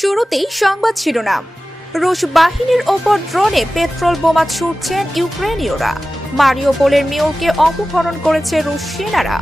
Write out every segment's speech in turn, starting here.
শুরুতেই সংবাদ শিরোনাম। রুশ বাহিনীর ওপর ড্রোনে পেট্রোল বোমা ছুটছেন ইউক্রেনীয়রা। মারিওপোলের মেয়রকে অপহরণ করেছে রুশ সেনারা।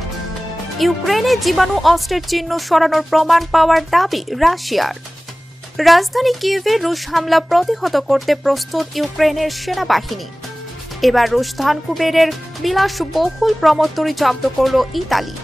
ইউক্রেনে জীবাণু অস্ত্রের চিহ্ন সরানোর প্রমাণ পাওয়ার দাবি রাশিয়ার। রাজধানী কিয়েভে রুশ হামলা প্রতিহত করতে প্রস্তুত ইউক্রেনের সেনাবাহিনী। এবার রুশ ধান কুবেরের বিলাসবহুল প্রমোত্তরি জব্দ করল ইতালি।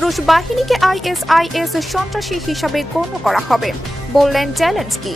রুশ বাহিনীকে আইএসআইএস সন্ত্রাসী হিসাবে গণ্য করা হবে, বললেন জেলেন্সকি।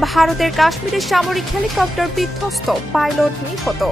ভারতের কাশ্মীরের সামরিক হেলিকপ্টার বিধ্বস্ত পাইলট নিহত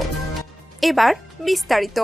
এবার বিস্তারিত।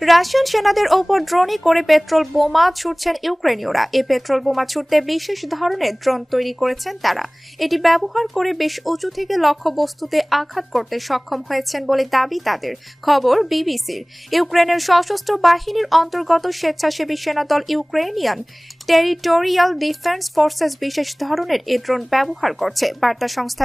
রাশিয়ান সেনাদের ওপর ড্রোনই করে পেট্রোল বোমা ছুটছেন ইউক্রেনীয়রা। এ পেট্রোল বোমা ছুটতে বিশেষ ধরনের ড্রোন তৈরি করেছেন তারা। এটি ব্যবহার করে বেশ উঁচু থেকে লক্ষ্য বস্তুতে আঘাত করতে সক্ষম হয়েছেন বলে দাবি তাদের। খবর বিবিসির। ইউক্রেনের সশস্ত্র বাহিনীর অন্তর্গত স্বেচ্ছাসেবী সেনাদল ইউক্রেনিয়ান টেরিটোরিয়াল ডিফেন্স ফোর্সেস বিশেষ ধরনের এ ড্রোন ব্যবহার করছে। বার্তা সংস্থা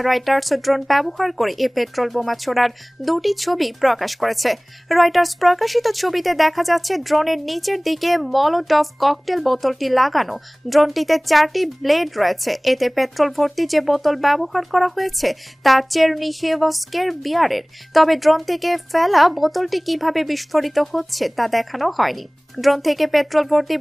রয়টার্স ড্রোন ব্যবহার করে এ পেট্রোল বোমা ছোড়ার দুটি ছবি প্রকাশ করেছে। রয়টার্স প্রকাশিত ছবিতে দেখা যাচ্ছে, ড্রোনের নিচের দিকে মলোটফ ককটেল বোতলটি লাগানো। ড্রোনটিতে চারটি ব্লেড রয়েছে। এতে পেট্রোল ভর্তি যে বোতল ব্যবহার করা হয়েছে, তা চেরনিহেভস্কের বিয়ারের। তবে ড্রোন থেকে ফেলা বোতলটি কীভাবে বিস্ফোরিত হচ্ছে তা দেখানো হয়নি। ড্রোন থেকে পেট্রোল ভর্তি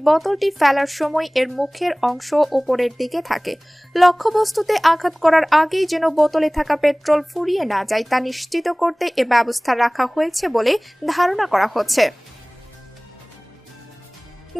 বোতলটি ফেলার সময় এর মুখের অংশ উপরের দিকে থাকে। লক্ষ্যবস্তুতে আঘাত করার আগেই যেন বোতলে থাকা পেট্রোল ফুরিয়ে না যায় তা নিশ্চিত করতে এ ব্যবস্থা রাখা হয়েছে বলে ধারণা করা হচ্ছে।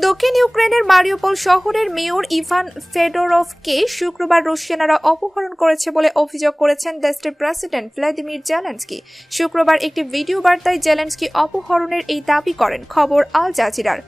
দক্ষিণ ইউক্রেনের মারিওপল শহরের মেয়র ইভান ফেডোরভকে শুক্রবার রুশ সেনারা অপহরণ করেছে বলে অভিযোগ করেছেন দেশটির প্রেসিডেন্ট ভ্লাদিমির জেলেন্সকি। শুক্রবার একটি ভিডিও বার্তায় জেলেন্সকি অপহরণের এই দাবি করেন। খবর আল জাজিরার।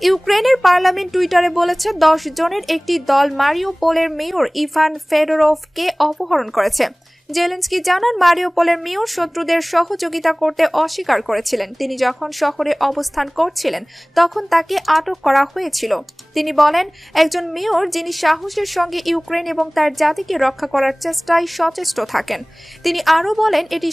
ইউক্রেনের পার্লামেন্ট টুইটারে বলেছে, দশ জনের একটি দল মারিওপোলের মেয়র ইভান ফেডোরভকে অপহরণ করেছে। জেলেন্সকি জানান, মারিওপোলের মেয়র শত্রুদের সহযোগিতা করতে অস্বীকার করেছিলেন। তিনি যখন শহরে অবস্থান করছিলেন, তখন তাকে আটক করা হয়েছিল। তিনি বলেন, একজন মেয়র যিনি সাহসের সঙ্গে ইউক্রেন এবং তার জাতিকে রক্ষা করার চেষ্টায় সচেষ্ট থাকেন। তিনি আরও বলেন, এটি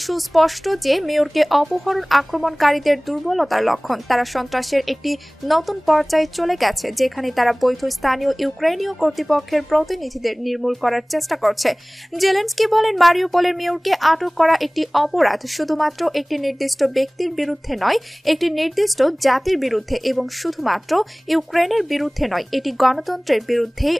সুস্পষ্ট যে মেয়রকে অপহরণ আক্রমণকারীদের দুর্বলতার লক্ষণ। তারা সন্ত্রাসের একটি নতুন পর্যায়ে চলে গেছে, যেখানে তারা বৈধ স্থানীয় ইউক্রেনীয় কর্তৃপক্ষের প্রতিনিধিদের নির্মূল করার চেষ্টা করছে। জেলেন্সকি বলেন মারিউপোলের মেয়রকে আটক করা একটি অপরাধ শুধুমাত্র একটি নির্দিষ্ট ব্যক্তির বিরুদ্ধে নয়, একটি নির্দিষ্ট জাতির বিরুদ্ধে এবং শুধুমাত্র ইউক্রেনের বিরুদ্ধে নয়, এটি গণতন্ত্রের বিরুদ্ধেই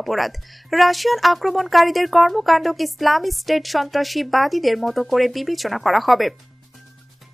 অপরাধ। রাশিয়ান আক্রমণকারীদের কর্মকাণ্ডকে ইসলামী স্টেট সন্ত্রাসীবাদীদের মতো করে বিবেচনা করা হবে।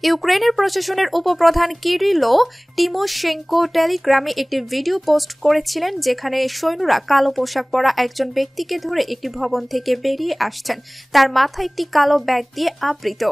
ইউক্রেনের প্রশাসনের উপপ্রধান কিরিলো টিমোশেঙ্কো টেলিগ্রামে একটি ভিডিও পোস্ট করেছিলেন, যেখানে সৈন্যরা কালো পোশাক পরা একজন ব্যক্তিকে ধরে একটি ভবন থেকে বেরিয়ে আসছেন। তার মাথা একটি কালো ব্যাগ দিয়ে আবৃত।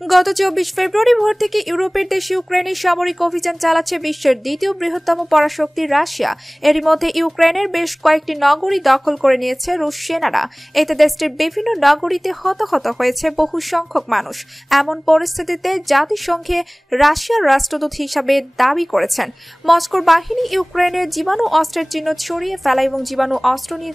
গত চব্বিশ ফেব্রুয়ারি ভোর থেকে ইউরোপের দেশে ইউক্রেনের সামরিক অভিযান চালাচ্ছে বিশ্বের দ্বিতীয় বৃহত্তম পরাশক্তি রাশিয়া। এরই মধ্যে ইউক্রেনের বেশ কয়েকটি নগরী দখল করে নিয়েছে রুশ সেনারা। এতে দেশটির বিভিন্ন নগরীতে হতাহত হয়েছে বহু সংখ্যক মানুষ। এমন পরিস্থিতিতে জাতিসংঘে রাশিয়ার রাষ্ট্রদূত হিসাবে দাবি করেছেন। মস্কোর বাহিনী ইউক্রেনের জীবাণু অস্ত্রের চিহ্ন ছড়িয়ে ফেলা এবং জীবাণু অস্ত্র নিয়ে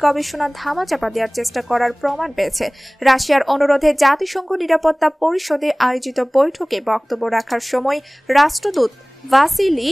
গবেষণা ধামাচাপা দেওয়ার চেষ্টা করার প্রমাণ পেয়েছে। রাশিয়ার অনুরোধে জাতিসংঘ নিরাপত্তা পরিষদে আয়োজিত বৈঠকে বক্তব্য রাখার সময় রাষ্ট্রদূত ভাসিলি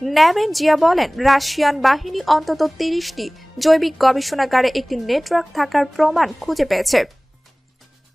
ন্যাভেনজিয়া বলেন, রাশিয়ান বাহিনী অন্তত তিরিশটি জৈবিক গবেষণাগারে একটি নেটওয়ার্ক থাকার প্রমাণ খুঁজে পেয়েছে।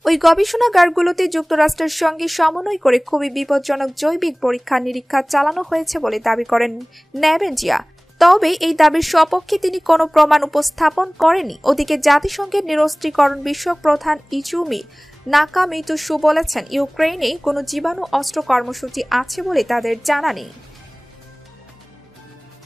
ওই গবেষণাগারগুলোতে যুক্তরাষ্ট্রের সঙ্গে সমন্বয় করে খুবই বিপজ্জনক জৈবিক পরীক্ষা নিরীক্ষা চালানো হয়েছে বলে দাবি করেন ন্যাভেনজিয়া তবে এই দাবির সপক্ষে তিনি কোনো প্রমাণ উপস্থাপন করেনি ওদিকে জাতিসংঘের নিরস্ত্রীকরণ বিষয়ক প্রধান ইচুমি নাকামিতুসু বলেছেন ইউক্রেনে কোনো জীবাণু অস্ত্র কর্মসূচি আছে বলে তাদের জানা নেই।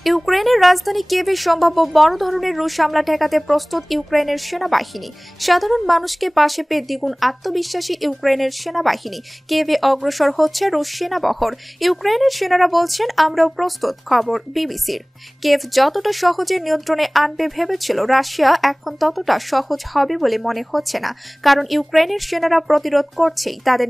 ইউক্রেনের রাজধানী কেভে সম্ভাব্য বড় ধরনের রুশ হামলা ঠেকাতে প্রস্তুত ইউক্রেনের সেনাবাহিনী। সাধারণ মানুষকে পাশে পেয়ে দ্বিগুণ আত্মবিশ্বাসী ইউক্রেনের সেনাবাহিনী। কেভে অগ্রসর হচ্ছে রুশ সেনাবহর ইউক্রেনের সেনারা বলছেন, আমরাও প্রস্তুত খবর বিবিসির। কেভ যতটা সহজে নিয়ন্ত্রণে আনবে ভেবেছিল, রাশিয়া এখন ততটা সহজ হবে বলে মনে হচ্ছে না। কারণ ইউক্রেনের সেনারা প্রতিরোধ করছেই, তাদের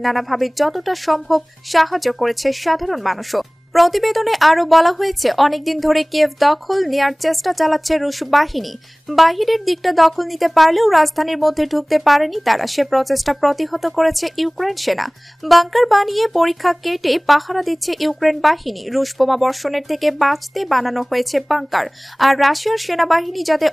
নানাভাবে যতটা সম্ভব সাহায্য করেছে সাধারণ মানুষও। প্রতিবেদনে আরও বলা হয়েছে, অনেকদিন ধরে কেভ দখল নেয়ার চেষ্টা চালাচ্ছে রুশ বাহিনী। বাহিরের দিকটা দখল নিতে পারলেও রাজধানীর মধ্যে ঢুকতে পারেনি তারা। সে প্রচেষ্টা প্রতিহত করেছে ইউক্রেন সেনা। বাংকার বানিয়ে পরীক্ষা কেটে পাহারা দিচ্ছে ইউক্রেন বাহিনী। রুশ বোমা বর্ষণের থেকে বাঁচতে বানানো হয়েছে বাংকার। আর রাশিয়ার সেনাবাহিনী যাতে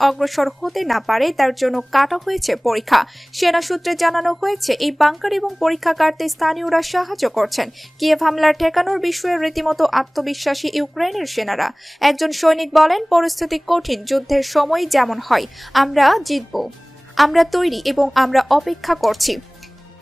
অগ্রসর হতে না পারে, তার জন্য কাটা হয়েছে পরীক্ষা। সেনা সূত্রে জানানো হয়েছে, এই বাংকার এবং পরীক্ষা কাটতে স্থানীয়রা সাহায্য করছেন। কিয়েভ হামলার ঠেকানোর বিষয়ে রীতিমতো আত্মবিশ্বাসী ইউক্রেনের সেনারা। একজন সৈনিক বলেন, পরিস্থিতি কঠিন, যুদ্ধের সময় যেমন হয়, আমরা জিতব। আমরা তৈরি এবং আমরা অপেক্ষা করছি।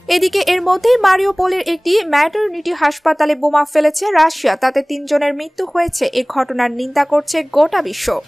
এদিকে এর মধ্যেই মারিওপোলের একটি ম্যাটারনিটি হাসপাতালে বোমা ফেলেছে রাশিয়া। তাতে তিনজনের মৃত্যু হয়েছে। এ ঘটনার নিন্দা করছে গোটা বিশ্ব।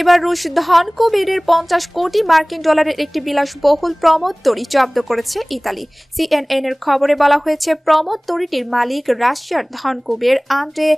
এবার রুশ ধন কোভিডের পঞ্চাশ কোটি মার্কিন ডলারের একটি বিলাসবহুল প্রমোদ তরি জব্দ করেছে ইতালি। সিএনএন এর খবরে বলা হয়েছে, প্রমোদ তরিটির মালিক রাশিয়ার ধনকুবের আন্দ্রে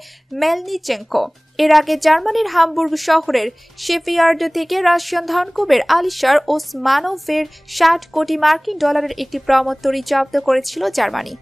মেলনিচেঙ্কো। এর আগে জার্মানির হামবুর্গ শহরের শেফিয়ার্ড থেকে রাশিয়ান ধনকুবের আলিশার ওসমানোভের ষাট কোটি মার্কিন ডলারের একটি প্রমোদ তরি জব্দ করেছিল জার্মানি।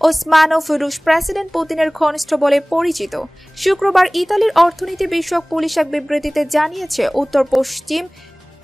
ওসমানভ রুশ প্রেসিডেন্ট পুতিনের ঘনিষ্ঠ বলে পরিচিত। শুক্রবার ইতালির অর্থনীতি বিষয়ক পুলিশ এক বিবৃতিতে জানিয়েছে, উত্তর পশ্চিম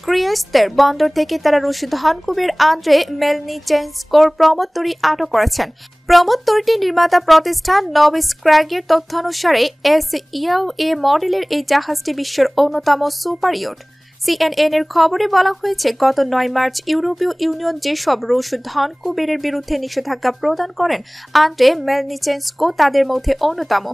ক্রিয়েস্তের বন্দর থেকে তারা রুশ ধনকুবের আন্দ্রে মেলনিচেন্সকোর প্রমোত্তরি আটক করেছেন। প্রমোত্তরিটি নির্মাতা প্রতিষ্ঠান নবিস ক্র্যাগের তথ্যানুসারে এস ইয়াও এ মডেলের এই জাহাজটি বিশ্বের অন্যতম সুপারিয়ট সিএনএন এর খবরে বলা হয়েছে, গত নয় মার্চ ইউরোপীয় ইউনিয়ন যেসব রুশ ধন কুবেরের বিরুদ্ধে নিষেধাজ্ঞা প্রদান করেন, আন্দ্রে মেলনিচেন্সকো তাদের মধ্যে অন্যতম।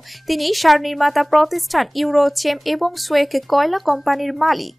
তিনি সার নির্মাতা প্রতিষ্ঠান ইউরোচেম এবং সোয়েক কয়লা কোম্পানির মালিক।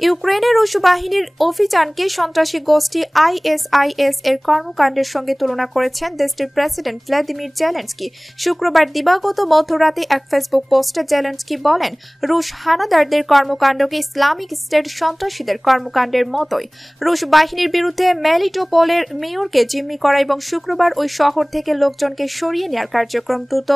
ইউক্রেনের রুশ বাহিনীর অভিযানকে সন্ত্রাসী গোষ্ঠী আইএসআইএস এর কর্মকাণ্ডের সঙ্গে তুলনা করেছেন দেশটির প্রেসিডেন্ট ভ্লাদিমির জেলেন্সকি। শুক্রবার দিবাগত মধ্যরাতে এক ফেসবুক পোস্টে জেলেন্সকি বলেন, রুশ হানাদারদের কর্মকাণ্ডকে ইসলামিক স্টেট সন্ত্রাসীদের কর্মকাণ্ডের মতোই। রুশ বাহিনীর বিরুদ্ধে মেলিটোপোলের মেয়রকে জিম্মি করা এবং শুক্রবার ওই শহর থেকে লোকজনকে সরিয়ে নেওয়ার কার্যক্রম দ্রুত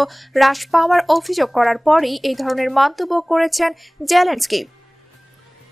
হ্রাস পাওয়ার অভিযোগ করার পরই এই ধরনের মন্তব্য করেছেন জেলেন্সকি।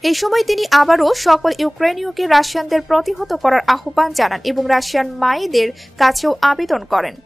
এই সময় তিনি আবারও সকল ইউক্রেনীয়কে রাশিয়ানদের প্রতিহত করার আহ্বান জানান এবং রাশিয়ান মায়েদের কাছেও আবেদন করেন।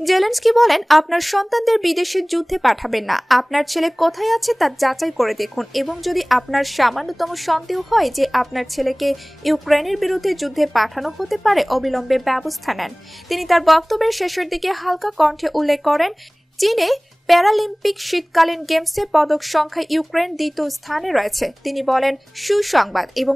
জেলেন্সকি বলেন, আপনার সন্তানদের বিদেশের যুদ্ধে পাঠাবেন না। আপনার ছেলে কোথায় আছে তা যাচাই করে দেখুন এবং যদি আপনার সামান্যতম সন্দেহ হয় যে আপনার ছেলেকে ইউক্রেনের বিরুদ্ধে যুদ্ধে পাঠানো হতে পারে, অবিলম্বে ব্যবস্থা নেন। তিনি তার বক্তব্যের শেষের দিকে হালকা কণ্ঠে উল্লেখ করেন, চীনে প্যারালিম্পিক শীতকালীন গেমসে পদক সংখ্যায় ইউক্রেন দ্বিতীয় স্থানে রয়েছে। তিনি বলেন, সুসংবাদ এবং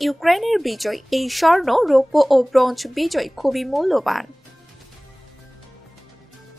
ইউক্রেনের বিজয়, এই স্বর্ণ, রৌপ্য ও ব্রোঞ্জ বিজয় খুবই মূল্যবান।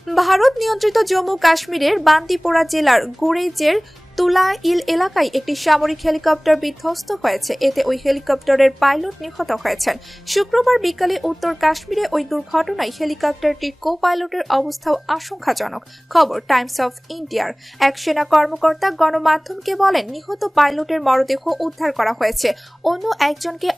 ভারত নিয়ন্ত্রিত জম্মু কাশ্মীরের বান্দিপোরা জেলার গুরেজের তুলা ইল এলাকায় একটি সামরিক হেলিকপ্টার বিধ্বস্ত হয়েছে। এতে ওই হেলিকপ্টারের পাইলট নিহত হয়েছেন। শুক্রবার বিকালে উত্তর কাশ্মীরে ওই দুর্ঘটনায় হেলিকপ্টারটির কো পাইলটের অবস্থাও আশঙ্কাজনক। খবর টাইমস অফ ইন্ডিয়ার। এক সেনা কর্মকর্তা গণমাধ্যমকে বলেন, নিহত পাইলটের মরদেহ উদ্ধার করা হয়েছে। অন্য একজনকে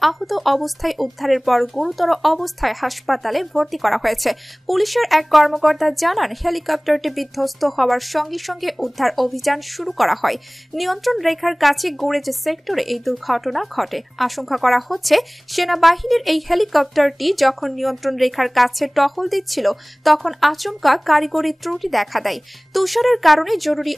আহত অবস্থায় উদ্ধারের পর গুরুতর অবস্থায় হাসপাতালে ভর্তি করা হয়েছে। পুলিশের এক কর্মকর্তা জানান, হেলিকপ্টারটি বিধ্বস্ত হওয়ার সঙ্গে সঙ্গে উদ্ধার অভিযান শুরু করা হয়। হয়। নিয়ন্ত্রণ রেখার কাছে গুরেজ সেক্টরে এই দুর্ঘটনা ঘটে, আশঙ্কা করা হচ্ছে সেনাবাহিনীর এই হেলিকপ্টারটি যখন নিয়ন্ত্রণ রেখার কাছে টহল দিচ্ছিল, তখন আচমকা কারিগরি ত্রুটি দেখা দেয়। তুষারের কারণে জরুরি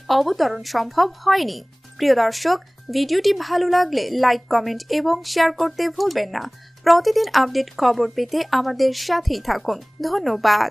অবতরণ সম্ভব হয়নি। প্রিয় দর্শক, ভিডিওটি ভালো লাগলে লাইক, কমেন্ট এবং শেয়ার করতে ভুলবেন না। প্রতিদিন আপডেট খবর পেতে আমাদের সাথেই থাকুন। ধন্যবাদ।